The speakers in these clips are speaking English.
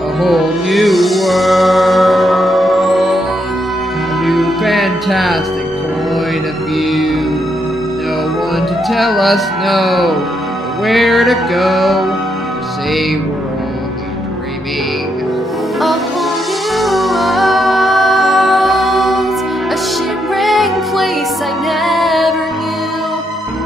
a whole new world, a new fantastic point of view. No one to tell us no, or where to go, or say we're only dreaming. A whole new world, a shimmering place I never knew.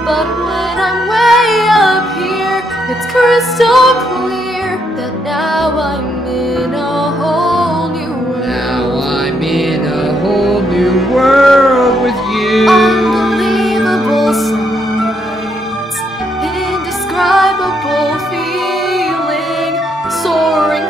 But when I'm way up here, it's crystal clear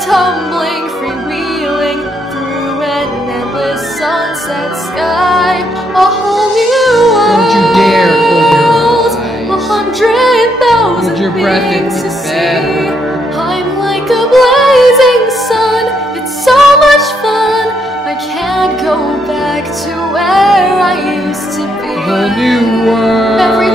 tumbling, freewheeling through an endless sunset sky. A whole new world. Don't you dare close your eyes. A hundred thousand Hold your breath things to see. I'm like a blazing sun. It's so much fun. I can't go back to where I used to be. A new world. Every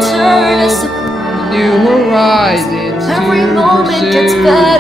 turn is a. New horizons Every moment pursue. gets better.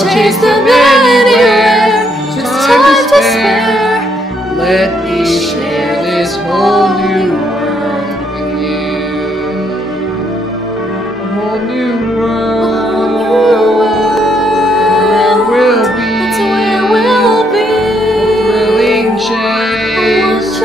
I'll chase them anywhere. Just time to spare, let me share this whole new world with you. A whole new world. Where we'll be. That's where we'll be. A thrilling chase. A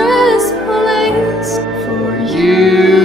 for you.